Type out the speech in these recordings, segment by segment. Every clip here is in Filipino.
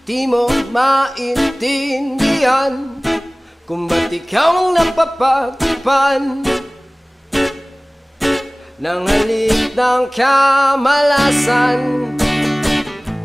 Di mo maintindihan Kung ba't ikaw ang napapagpan. Nang halik ng kamalasan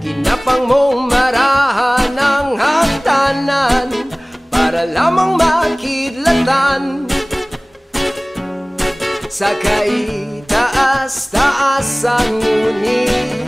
Kinapang mong marahan ng hagdanan Para lamang makidlatan. Sa kaitaas-taasan ngunit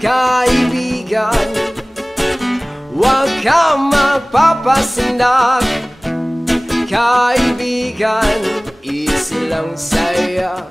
Kaibigan Huwag ka magpapasindak Kaibigan, easy lang saya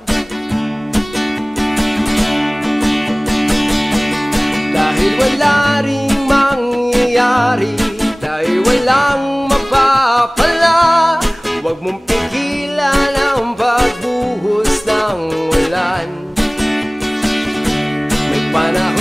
Dahil wala rin mangyayari Dahil walang mapapala Huwag mong pigilan ang pagbuhay